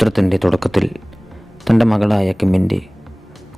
ചിത്രത്തിന്റെ തുടക്കത്തിൽ തന്റെ മകളായ കിമ്മിന്റെ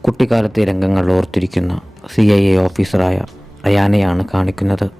കുട്ടിക്കാലത്തെ രംഗങ്ങൾ ഓർത്തിരിക്കുന്ന സി ഐ എ ഓഫീസറായ റയാനെയാണ് കാണിക്കുന്നത്.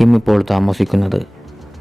കിം ഇപ്പോൾ താമസിക്കുന്നത്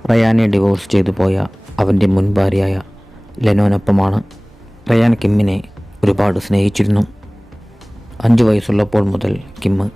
റയാനെ ഡിവോഴ്സ് ചെയ്തു പോയ അവന്റെ മുൻ ഭാര്യയായ ലെനോനൊപ്പമാണ്. റയാൻ കിമ്മിനെ ഒരുപാട് സ്നേഹിച്ചിരുന്നു. അഞ്ച് വയസ്സുള്ളപ്പോൾ മുതൽ കിമ്മ്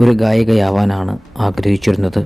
ഒരു ഗായികയാവാനാണ് ആഗ്രഹിച്ചിരുന്നത്.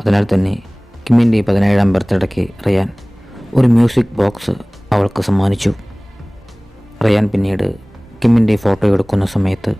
അതിനാൽ തന്നെ കിമ്മിന്റെ പതിനേഴാം ബർത്ത്ഡേക്ക് റയാൻ ഒരു മ്യൂസിക് ബോക്സ് അവൾക്ക് സമ്മാനിച്ചു. റയാൻ പിന്നീട് കിമ്മിന്റെ ഫോട്ടോ എടുക്കുന്ന സമയത്ത്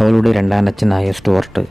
അവളുടെ രണ്ടാനച്ഛനായ സ്റ്റുവർട്ട്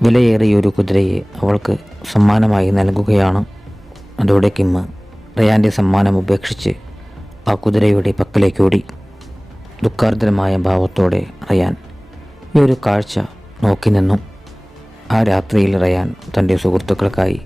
വിലയേറിയ ഒരു കുതിരയെ അവൾക്ക് സമ്മാനമായി നൽകുകയാണ്. അതോടെ കിമ്മ് റയാന്റെ സമ്മാനം ഉപേക്ഷിച്ച് ആ കുതിരയുടെ പക്കലേക്ക് ഓടി. ദുഃഖാർദ്രമായ ഭാവത്തോടെ റയാൻ ഈ ഒരു കാഴ്ച നോക്കി നിന്നു. ആ രാത്രിയിൽ റയാൻ തന്റെ സുഹൃത്തുക്കൾക്കായി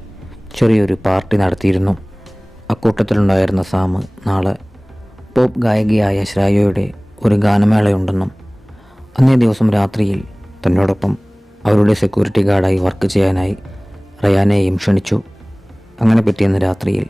ചെറിയൊരു പാർട്ടി നടത്തിയിരുന്നു. അക്കൂട്ടത്തിലുണ്ടായിരുന്ന സാമ് നാളെ പോപ്പ് ഗായികയായ ശ്രായയുടെ ഒരു ഗാനമേളയുണ്ടെന്നും അന്നേ ദിവസം രാത്രിയിൽ തന്നോടൊപ്പം അവരുടെ സെക്യൂരിറ്റി ഗാർഡായി വർക്ക് ചെയ്യാനായി റയാനെയും ക്ഷണിച്ചു. അങ്ങനെ പിറ്റേന്ന് രാത്രിയിൽ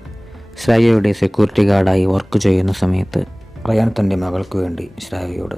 ശ്രേയയുടെ സെക്യൂരിറ്റി ഗാർഡായി വർക്ക് ചെയ്യുന്ന സമയത്ത് റയാൻ തന്റെ മകൾക്ക് വേണ്ടി ശ്രേയയോട്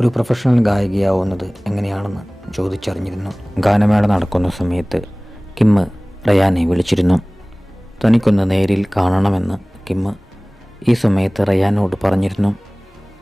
ഒരു പ്രൊഫഷണൽ ഗായികയാവുന്നത് എങ്ങനെയാണെന്ന് ചോദിച്ചറിഞ്ഞിരുന്നു. ഗാനമേള നടക്കുന്ന സമയത്ത് കിമ്മ് റയാനെ വിളിച്ചിരുന്നു. തനിക്കൊന്ന് നേരിൽ കാണണമെന്ന് കിമ്മ് ഈ സമയത്ത് റയാനോട് പറഞ്ഞിരുന്നു.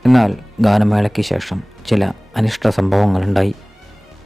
എന്നാൽ ഗാനമേളയ്ക്ക് ശേഷം ചില അനിഷ്ട സംഭവങ്ങളുണ്ടായി.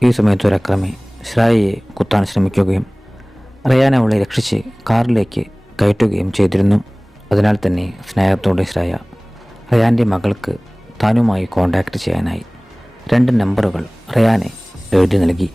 ഈ സമയത്ത് ഒരു അക്രമി ശ്രേയയെ കുത്താൻ ശ്രമിക്കുകയും റയാൻ അവളെ രക്ഷിച്ച് കാറിലേക്ക് കയറ്റുകയും ചെയ്തിരുന്നു. അതിനാൽ തന്നെ സ്നേഹത്തോടെ ശ്രേയ റയാന്റെ മകൾക്ക് താനുമായി കോൺടാക്റ്റ് ചെയ്യാനായി രണ്ട് നമ്പറുകൾ റയാനെ എഴുതി നൽകി.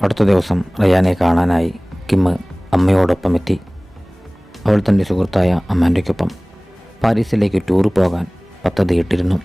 അടുത്ത ദിവസം റയാനെ കാണാനായി കിമ്മ് അമ്മയോടൊപ്പം എത്തി. അവൾ തന്റെ സുഹൃത്തായ അമാൻഡയ്ക്കൊപ്പം പാരീസിലേക്ക് ടൂർ പോകാൻ പദ്ധതിയിട്ടിരുന്നു.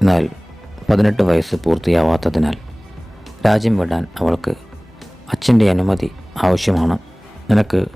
എന്നാൽ പതിനെട്ട് വയസ്സ് പൂർത്തിയാവാത്തതിനാൽ രാജ്യം വിടാൻ അവൾക്ക് അച്ഛന്റെ അനുമതി ആവശ്യമാണ്. നിനക്ക്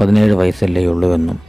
പതിനേഴ് വയസ്സല്ലേ ഉള്ളൂവെന്നും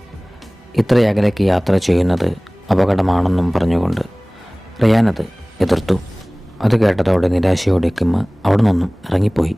ഇത്ര അകലേക്ക് യാത്ര ചെയ്യുന്നത് അപകടമാണെന്നും പറഞ്ഞുകൊണ്ട് റിയാനത് എതിർത്തു. അത് കേട്ടതോടെ നിരാശയോടെ കിമ്മ് അവിടെ നിന്നും ഇറങ്ങിപ്പോയി.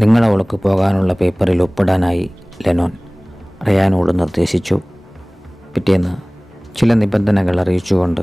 നിങ്ങൾ അവൾക്ക് പോകാനുള്ള പേപ്പറിൽ ഒപ്പിടാനായി ലെനോൻ റയാനോട് നിർദ്ദേശിച്ചു. പിറ്റേന്ന് ചില നിബന്ധനകൾ അറിയിച്ചുകൊണ്ട്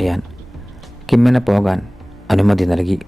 റയാൻ കിമ്മിനെ പോകാൻ അനുമതി നൽകി.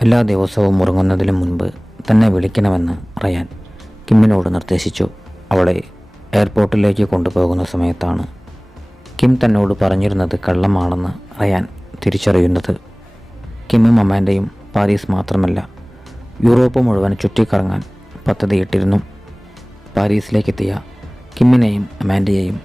എല്ലാ ദിവസവും ഉറങ്ങുന്നതിനു മുൻപ് തന്നെ വിളിക്കണമെന്ന് റയാൻ കിമ്മിനോട് നിർദ്ദേശിച്ചു. അവളെ എയർപോർട്ടിലേക്ക് കൊണ്ടുപോകുന്ന സമയത്താണ് കിം തന്നോട് പറഞ്ഞിരുന്നത് കള്ളമാണെന്ന് റയാൻ തിരിച്ചറിയുന്നത്. കിമ്മും അമാൻഡയും പാരീസ് മാത്രമല്ല യൂറോപ്പ് മുഴുവൻ ചുറ്റിക്കറങ്ങാൻ പദ്ധതിയിട്ടിരുന്നു. പാരീസിലേക്കെത്തിയ കിമ്മിനെയും അമാൻഡയെയും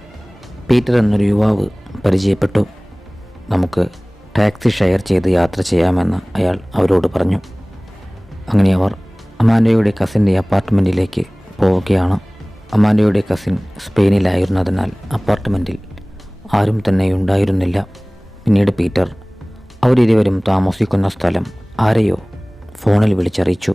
പീറ്റർ എന്നൊരു യുവാവ് പരിചയപ്പെട്ടു. നമുക്ക് ടാക്സി ഷെയർ ചെയ്ത് യാത്ര ചെയ്യാമെന്ന് അയാൾ അവരോട് പറഞ്ഞു. അങ്ങനെ അവർ അമാൻഡയുടെ കസിന്റെ അപ്പാർട്ട്മെന്റിലേക്ക് പോവുകയാണ്. അമാൻഡയുടെ കസിൻ സ്പെയിനിലായിരുന്നതിനാൽ അപ്പാർട്ട്മെന്റിൽ ആരും തന്നെ ഉണ്ടായിരുന്നില്ല പിന്നീട് പീറ്റർ അവരിരുവരും താമസിക്കുന്ന സ്ഥലം ആരെയോ ഫോണിൽ വിളിച്ചറിയിച്ചു.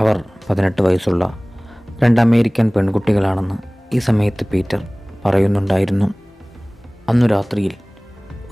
അവർ പതിനെട്ട് വയസ്സുള്ള രണ്ട് അമേരിക്കൻ പെൺകുട്ടികളാണെന്ന് ഈ സമയത്ത് പീറ്റർ പറയുന്നുണ്ടായിരുന്നു. അന്നു രാത്രിയിൽ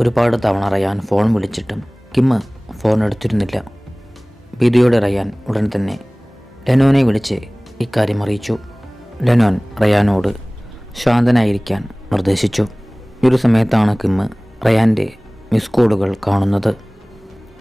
ഒരുപാട് തവണ റയാൻ ഫോൺ വിളിച്ചിട്ടും കിമ്മ് ഫോൺ എടുത്തിരുന്നില്ല. ഭീതിയോടെ റയാൻ ഉടൻ തന്നെ ലെനോനെ വിളിച്ച് ഇക്കാര്യം അറിയിച്ചു. ലെനോൻ റയാനോട് ശാന്തനായിരിക്കാൻ നിർദ്ദേശിച്ചു. ഈ ഒരു സമയത്താണ് കിമ്മ് റയാന്റെ മിസ് കോഡുകൾ കാണുന്നത്.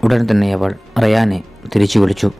ഉടൻ തന്നെ അവൾ റയാനെ തിരിച്ചു വിളിച്ചു.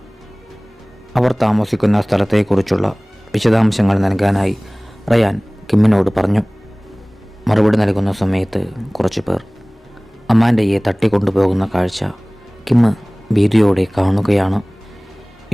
അവർ താമസിക്കുന്ന സ്ഥലത്തെക്കുറിച്ചുള്ള വിശദാംശങ്ങൾ നൽകാനായി റയാൻ കിമ്മിനോട് പറഞ്ഞു. മറുപടി നൽകുന്ന സമയത്ത് കുറച്ചു പേർ അമ്മാന്റെയെ തട്ടിക്കൊണ്ടുപോകുന്ന കാഴ്ച കിമ്മ് ഭീതിയോടെ കാണുകയാണ്.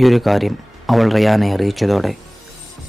ഈ ഒരു കാര്യം അവൾ റയാനെ അറിയിച്ചതോടെ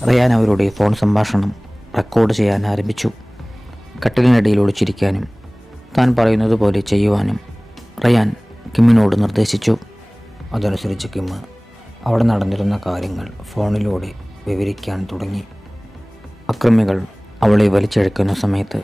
റയാൻ അവരുടെ ഫോൺ സംഭാഷണം റെക്കോർഡ് ചെയ്യാൻ ആരംഭിച്ചു. കട്ടിലിനിടയിൽ ഒളിച്ചിരിക്കാനും താൻ പറയുന്നത് പോലെ ചെയ്യുവാനും റയാൻ കിമ്മിനോട് നിർദ്ദേശിച്ചു. അതനുസരിച്ച് കിമ്മ് അവിടെ നടന്നിരുന്ന കാര്യങ്ങൾ ഫോണിലൂടെ വിവരിക്കാൻ തുടങ്ങി. അക്രമികൾ അവളെ വലിച്ചെടുക്കുന്ന സമയത്ത്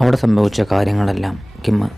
അവിടെ സംഭവിച്ച കാര്യങ്ങളെല്ലാം കിമ്മ്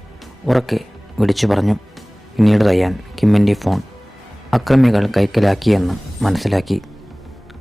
ഉറക്കെ വിളിച്ചു പറഞ്ഞു. പിന്നീട് തയ്യാൻ കിമ്മിന്റെ ഫോൺ അക്രമികൾ കൈക്കലാക്കിയെന്ന് മനസ്സിലാക്കി.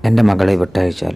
എന്റെ മകളെ വിട്ടയച്ചാൽ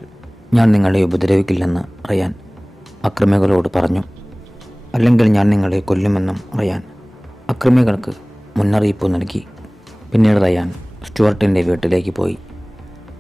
ഞാൻ നിങ്ങളെ ഉപദ്രവിക്കില്ലെന്ന് റയാൻ അക്രമികളോട് പറഞ്ഞു. അല്ലെങ്കിൽ ഞാൻ നിങ്ങളെ കൊല്ലുമെന്നും റയാൻ അക്രമികൾക്ക് മുന്നറിയിപ്പ് നൽകി. പിന്നീട് റയാൻ സ്റ്റുവർട്ടിന്റെ വീട്ടിലേക്ക് പോയി.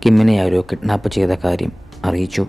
കിമ്മിനെ ആരോ കിഡ്നാപ്പ് ചെയ്ത കാര്യം അറിയിച്ചു.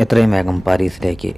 എത്രയും വേഗം പാരീസിലേക്ക്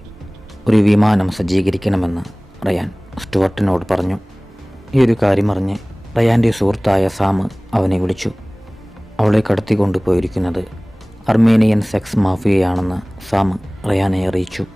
ഒരു വിമാനം സജ്ജീകരിക്കണമെന്ന് റയാൻ സ്റ്റുവർട്ടിനോട് പറഞ്ഞു. ഈ ഒരു കാര്യം അറിഞ്ഞ് റയാന്റെ സുഹൃത്തായ സാം അവനെ വിളിച്ചു. അവളെ കടത്തിക്കൊണ്ടുപോയിരിക്കുന്നത് അർമേനിയൻ സെക്സ് മാഫിയയാണെന്ന് സാം റയാനെ അറിയിച്ചു.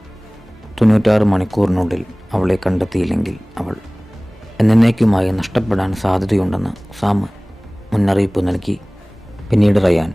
തൊണ്ണൂറ്റാറ് മണിക്കൂറിനുള്ളിൽ അവളെ കണ്ടെത്തിയില്ലെങ്കിൽ അവൾ എന്നേക്കുമായി നഷ്ടപ്പെടാൻ സാധ്യതയുണ്ടെന്ന് സാമ് മുന്നറിയിപ്പ് നൽകി. പിന്നീട് റയാൻ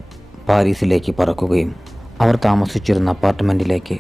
പാരീസിലേക്ക് പറക്കുകയും അവർ താമസിച്ചിരുന്ന അപ്പാർട്ട്മെന്റിലേക്ക്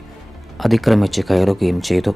അതിക്രമിച്ച് കയറുകയും ചെയ്തു.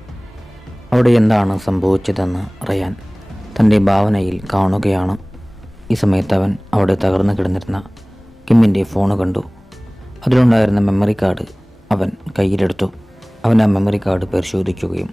അവിടെ എന്താണ് സംഭവിച്ചതെന്ന് റയാൻ തന്റെ ഭാവനയിൽ കാണുകയാണ്. ഈ സമയത്ത് അവൻ അവിടെ തകർന്നു കിടന്നിരുന്ന കിമ്മിന്റെ ഫോണ് കണ്ടു. അതിലുണ്ടായിരുന്ന മെമ്മറി കാർഡ് അവൻ കയ്യിലെടുത്തു. അവൻ ആ മെമ്മറി കാർഡ് പരിശോധിക്കുകയും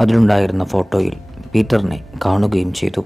അതിലുണ്ടായിരുന്ന ഫോട്ടോയിൽ പീറ്ററിനെ കാണുകയും ചെയ്തു.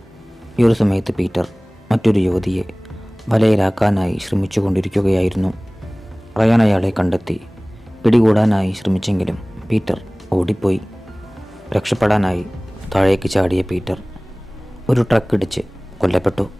ഈ ഒരു സമയത്ത് പീറ്റർ മറ്റൊരു യുവതിയെ വലയിലാക്കാനായി ശ്രമിച്ചുകൊണ്ടിരിക്കുകയായിരുന്നു. റയാൻ അയാളെ കണ്ടെത്തി. പിടികൂടാനായി ശ്രമിച്ചെങ്കിലും പീറ്റർ ഓടിപ്പോയി. രക്ഷപ്പെടാനായി താഴേക്ക് ചാടിയ പീറ്റർ ഒരു ട്രക്ക് ഇടിച്ച് കൊല്ലപ്പെട്ടു.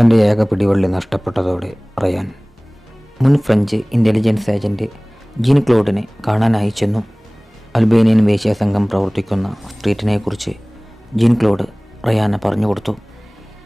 തന്റെ ഏക പിടിവള്ളി നഷ്ടപ്പെട്ടതോടെ റയാൻ മുൻ ഫ്രഞ്ച് ഇന്റലിജൻസ് ഏജന്റ് ജീൻ ക്ലോഡിനെ കാണാനായി ചെന്നു. അൽബേനിയൻ വേശ്യ സംഘം പ്രവർത്തിക്കുന്ന സ്ട്രീറ്റിനെക്കുറിച്ച് ജീൻ ക്ലോഡ് റയാനെ പറഞ്ഞു കൊടുത്തു.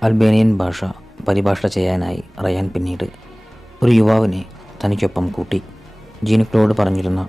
അൽബേനിയൻ ഭാഷ പരിഭാഷ ചെയ്യാനായി റയാൻ പിന്നീട് ഒരു യുവാവിനെ തനിക്കൊപ്പം കൂട്ടി. ജീനുക്കളോട് പറഞ്ഞിരുന്ന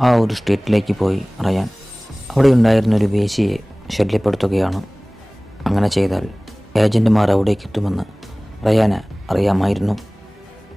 ആ ഒരു സ്റ്റേറ്റിലേക്ക് പോയി റയാൻ അവിടെ ഉണ്ടായിരുന്ന ഒരു വേശിയെ ശല്യപ്പെടുത്തുകയാണ്. അങ്ങനെ ചെയ്താൽ ഏജന്റുമാർ അവിടേക്ക് എത്തുമെന്ന് റയാന് അറിയാമായിരുന്നു.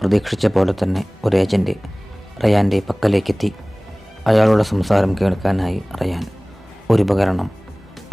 പ്രതീക്ഷിച്ച പോലെ തന്നെ ഒരു ഏജന്റ് റയാന്റെ പക്കലേക്കെത്തി. അയാളുടെ സംസാരം കേൾക്കാനായി റയാൻ ഒരു ഉപകരണം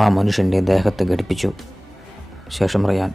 ആ മനുഷ്യന്റെ ദേഹത്ത് ഘടിപ്പിച്ചു. ശേഷം റയാൻ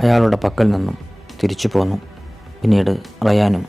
അയാളുടെ പക്കൽ നിന്നും തിരിച്ചു പോന്നു. പിന്നീട് റയാനും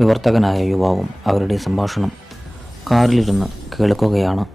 വിവർത്തകനായ യുവാവും അവരുടെ സംഭാഷണം കാറിലിരുന്ന് കേൾക്കുകയാണ്.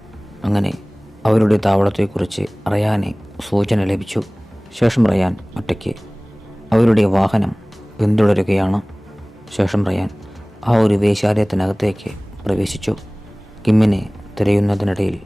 അങ്ങനെ അവരുടെ താവളത്തെക്കുറിച്ച് റയാനെ സൂചന ലഭിച്ചു. ശേഷം റയാൻ ഒറ്റയ്ക്ക് അവരുടെ വാഹനം പിന്തുടരുകയാണ്. ശേഷം റയാൻ ആ ഒരു വേശ്യാലയത്തിനകത്തേക്ക് പ്രവേശിച്ചു. കിമ്മിനെ തിരയുന്നതിനിടയിൽ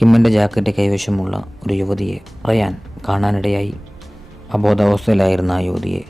കിമ്മിന്റെ ജാക്കറ്റ് കൈവശമുള്ള ഒരു യുവതിയെ റയാൻ കാണാനിടയായി. അബോധാവസ്ഥയിലായിരുന്ന ആ യുവതിയെ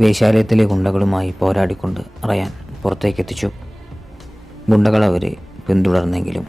വേശ്യാലയത്തിലെ ഗുണ്ടകളുമായി പോരാടിക്കൊണ്ട് റയാൻ പുറത്തേക്കെത്തിച്ചു. ഗുണ്ടകൾ അവരെ പിന്തുടർന്നെങ്കിലും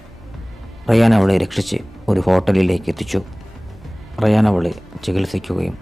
റയാൻ അവളെ രക്ഷിച്ച് ഒരു ഹോട്ടലിലേക്ക് എത്തിച്ചു റയാൻ അവളെ ചികിത്സിക്കുകയും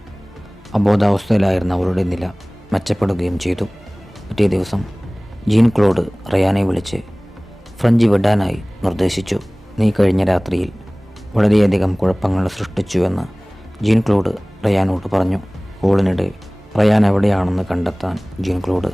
അബോധാവസ്ഥയിലായിരുന്ന അവളുടെ നില മെച്ചപ്പെടുകയും ചെയ്തു. പിറ്റേ ദിവസം ജീൻ ക്ലോഡ് റയാനെ വിളിച്ച് ഫ്രഞ്ച് വിടാനായി നിർദ്ദേശിച്ചു. നീ കഴിഞ്ഞ രാത്രിയിൽ വളരെയധികം കുഴപ്പങ്ങൾ സൃഷ്ടിച്ചുവെന്ന് ജീൻ ക്ലോഡ് റയാനോട് പറഞ്ഞു കോളിനിടെ റയാൻ എവിടെയാണെന്ന് കണ്ടെത്താൻ ജീൻ ക്ലോഡ്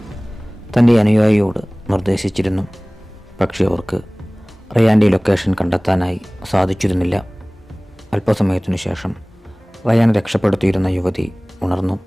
തന്റെ അനുയായിയോട് നിർദ്ദേശിച്ചിരുന്നു. പക്ഷേ അവർക്ക് റയാന്റെ ലൊക്കേഷൻ കണ്ടെത്താനായി സാധിച്ചിരുന്നില്ല. അല്പസമയത്തിനു ശേഷം റയാൻ രക്ഷപ്പെടുത്തിയിരുന്ന യുവതി ഉണർന്നു.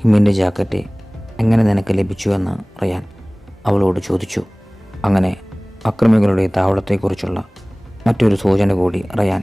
കിമ്മിന്റെ ജാക്കറ്റ് എങ്ങനെ നിനക്ക് ലഭിച്ചുവെന്ന് റയാൻ അവളോട് ചോദിച്ചു. അങ്ങനെ അക്രമികളുടെ താവളത്തെക്കുറിച്ചുള്ള മറ്റൊരു സൂചന കൂടി റയാൻ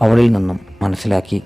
അവളിൽ നിന്നും മനസ്സിലാക്കി.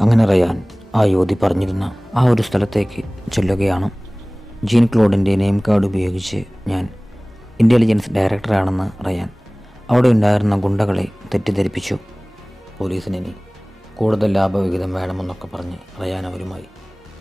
അങ്ങനെ റയാൻ ആ യുവതി പറഞ്ഞിരുന്ന ആ ഒരു സ്ഥലത്തേക്ക് ചെല്ലുകയാണ്. ജീൻ ക്ലോഡിന്റെ നെയിം കാർഡ് ഉപയോഗിച്ച് ഞാൻ ഇന്റലിജൻസ് ഡയറക്ടറാണെന്ന് അറിയാൻ അവിടെ ഉണ്ടായിരുന്ന ഗുണ്ടകളെ തെറ്റിദ്ധരിപ്പിച്ചു. പോലീസിന് ഇനി കൂടുതൽ ലാഭവിഹിതം വേണമെന്നൊക്കെ പറഞ്ഞ് റയാൻ അവരുമായി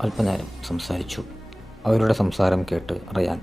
അല്പനേരം സംസാരിച്ചു. അവരുടെ സംസാരം കേട്ട് റയാൻ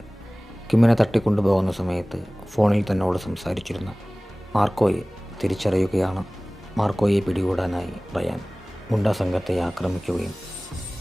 കിമ്മിനെ തട്ടിക്കൊണ്ടുപോകുന്ന സമയത്ത് ഫോണിൽ തന്നോട് സംസാരിച്ചിരുന്ന മാർക്കോയെ തിരിച്ചറിയുകയാണ്. മാർക്കോയെ പിടികൂടാനായി റയാൻ ഗുണ്ടാ സംഘത്തെ ആക്രമിക്കുകയും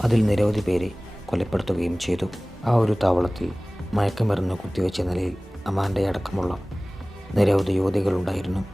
അതിൽ നിരവധി പേരെ കൊലപ്പെടുത്തുകയും ചെയ്തു. ആ ഒരു താവളത്തിൽ മയക്കമരുന്ന് കുത്തിവെച്ച നിലയിൽ അമാന്റെ അടക്കമുള്ള നിരവധി യുവതികളുണ്ടായിരുന്നു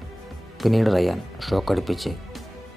പിന്നീട് റയാൻ ഷോക്കടിപ്പിച്ച്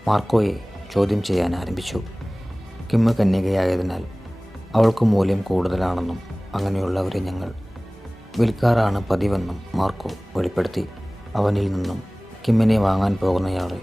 മാർക്കോയെ ചോദ്യം ചെയ്യാൻ ആരംഭിച്ചു. കിമ്മ കന്യകയായതിനാൽ അവൾക്ക് മൂല്യം കൂടുതലാണെന്നും അങ്ങനെയുള്ളവരെ ഞങ്ങൾ വിൽക്കാറാണ് പതിവെന്നും മാർക്കോ വെളിപ്പെടുത്തി. അവനിൽ നിന്നും കിമ്മിനെ വാങ്ങാൻ പോകുന്നയാളെ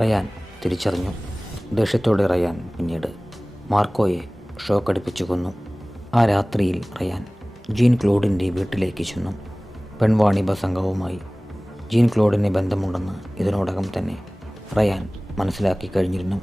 റയാൻ തിരിച്ചറിഞ്ഞു. ദേഷ്യത്തോടെ റയാൻ പിന്നീട് മാർക്കോയെ ഷോക്ക് ഷോക്കടിപ്പിച്ചു കൊന്നു ആ രാത്രിയിൽ റയാൻ ജീൻ ക്ലോഡിന്റെ വീട്ടിലേക്ക് ചെന്നു. പെൺവാണിഭ സംഘവുമായി ജീൻ ക്ലോഡിന് ബന്ധമുണ്ടെന്ന് ഇതിനോടകം തന്നെ റയാൻ മനസ്സിലാക്കി കഴിഞ്ഞിരുന്നു.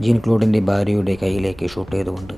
ജീൻ ക്ലോഡിന്റെ ഭാര്യയുടെ കയ്യിലേക്ക് ഷൂട്ട് ചെയ്തുകൊണ്ട്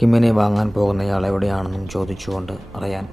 കിമ്മിനെ വാങ്ങാൻ പോകുന്നയാൾ എവിടെയാണെന്നും ചോദിച്ചുകൊണ്ട് റയാൻ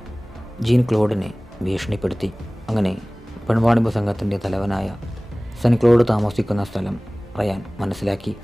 ജീൻ ക്ലോഡിനെ ഭീഷണിപ്പെടുത്തി. അങ്ങനെ പെൺവാണിഭ സംഘത്തിന്റെ തലവനായ സെൻ ക്ലോഡ് താമസിക്കുന്ന സ്ഥലം റയാൻ മനസ്സിലാക്കി.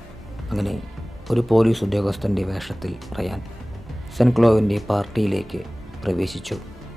അങ്ങനെ ഒരു പോലീസ് ഉദ്യോഗസ്ഥന്റെ വേഷത്തിൽ റയാൻ സെൻക്ലോവിന്റെ പാർട്ടിയിലേക്ക് പ്രവേശിച്ചു.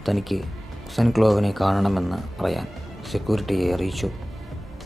തനിക്ക് സെൻക്ലോവിനെ കാണണമെന്ന് റയാൻ സെക്യൂരിറ്റിയെ അറിയിച്ചു.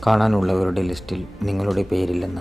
കാണാനുള്ളവരുടെ ലിസ്റ്റിൽ നിങ്ങളുടെ പേരില്ലെന്ന്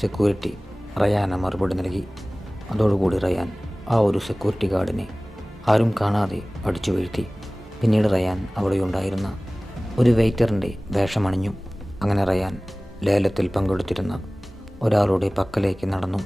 സെക്യൂരിറ്റി റയാന മറുപടി നൽകി. അതോടുകൂടി റയാൻ ആ ഒരു സെക്യൂരിറ്റി ഗാർഡിനെ ആരും കാണാതെ അടിച്ചു വീഴ്ത്തി. പിന്നീട് റയാൻ അവിടെയുണ്ടായിരുന്ന ഒരു വെയിറ്ററിന്റെ വേഷമണിഞ്ഞു. അങ്ങനെ റയാൻ ലേലത്തിൽ പങ്കെടുത്തിരുന്ന ഒരാളുടെ പക്കലേക്ക് നടന്നു.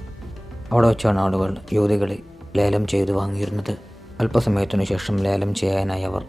അവിടെ വെച്ചാണ് ആളുകൾ യുവതികളെ ലേലം ചെയ്തു വാങ്ങിയിരുന്നത്. അല്പസമയത്തിനു ശേഷം ലേലം ചെയ്യാനായി അവർ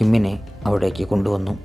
കിമ്മിനെ അവിടേക്ക് കൊണ്ടുവന്നു.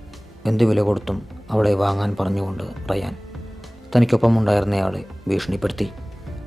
എന്ത് വില കൊടുത്തും അവളെ വാങ്ങാൻ പറഞ്ഞുകൊണ്ട് റയാൻ തനിക്കൊപ്പം ഉണ്ടായിരുന്നയാളെ ഭീഷണിപ്പെടുത്തി.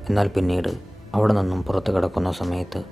എന്നാൽ പിന്നീട് അവിടെ നിന്നും പുറത്തു കിടക്കുന്ന സമയത്ത്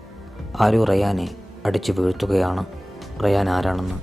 ആരും റയാനെ അടിച്ചു വീഴ്ത്തുകയാണ്. റയാൻ ആരാണെന്ന്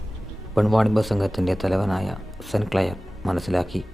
പെൺവാണിഭ സംഘത്തിന്റെ തലവനായ സെൻക്ലയർ മനസ്സിലാക്കി.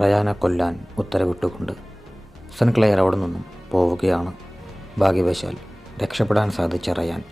റയാനെ കൊല്ലാൻ ഉത്തരവിട്ടുകൊണ്ട് സെൻക്ലെയർ അവിടെ നിന്നും പോവുകയാണ് ഭാഗ്യവശാൽ രക്ഷപ്പെടാൻ സാധിച്ച റയാൻ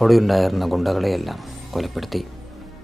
അവിടെയുണ്ടായിരുന്ന ഗുണ്ടകളെയെല്ലാം കൊലപ്പെടുത്തി.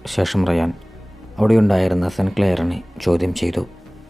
ശേഷം റയാൻ അവിടെയുണ്ടായിരുന്ന സെൻക്ലെയറിനെ ചോദ്യം ചെയ്തു.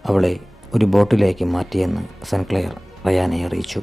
അവളെ ഒരു ബോട്ടിലേക്ക് മാറ്റിയെന്ന് സെൻക്ലെയർ റയാനെ അറിയിച്ചു.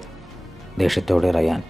ദേഷ്യത്തോടെ റയാൻ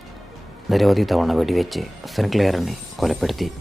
നിരവധി തവണ വെടിവെച്ച് സെൻക്ലെയറിനെ കൊലപ്പെടുത്തി.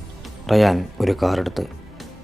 റയാൻ ഒരു കാറെടുത്ത്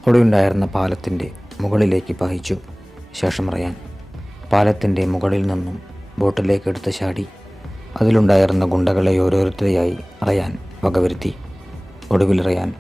അവിടെയുണ്ടായിരുന്ന പാലത്തിന്റെ മുകളിലേക്ക് പായിച്ചു ശേഷം റയാൻ പാലത്തിന്റെ മുകളിൽ നിന്നും ബോട്ടിലേക്ക് എടുത്ത് ചാടി അതിലുണ്ടായിരുന്ന ഗുണ്ടകളെ ഓരോരുത്തരെയായി റയാൻ വകവരുത്തി. ഒടുവിൽ റയാൻ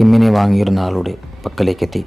കിമ്മിനെ വാങ്ങിയിരുന്ന ആളുടെ പക്കലേക്കെത്തി.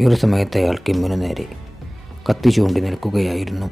ഈ ഒരു സമയത്ത് അയാൾ കിമ്മിനു നേരെ കത്തി ചൂണ്ടി നിൽക്കുകയായിരുന്നു.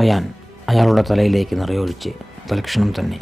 റയാൻ അയാളുടെ തലയിലേക്ക് നിറയൊഴിച്ച് തലക്ഷണം തന്നെ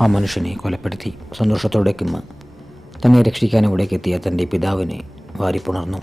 ആ മനുഷ്യനെ കൊലപ്പെടുത്തി. സന്തോഷത്തോടെ കിമ്മ് തന്നെ രക്ഷിക്കാൻ ഇവിടേക്ക് എത്തിയ തന്റെ പിതാവിനെ വാരിപ്പുണർന്നു.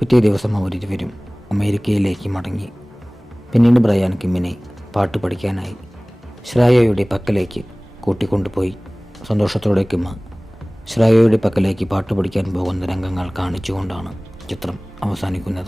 പിറ്റേ ദിവസം അവരിരുവരും അമേരിക്കയിലേക്ക് മടങ്ങി. പിന്നീട് ബ്രയാൻ കിമ്മിനെ പാട്ട് പഠിക്കാനായി ശ്രേയയുടെ പക്കലേക്ക് കൂട്ടിക്കൊണ്ടുപോയി. സന്തോഷത്തോടെ കിമ്മ ശ്രേയയുടെ പക്കലേക്ക് പാട്ട് പഠിക്കാൻ പോകുന്ന രംഗങ്ങൾ കാണിച്ചുകൊണ്ടാണ് ചിത്രം അവസാനിക്കുന്നത്.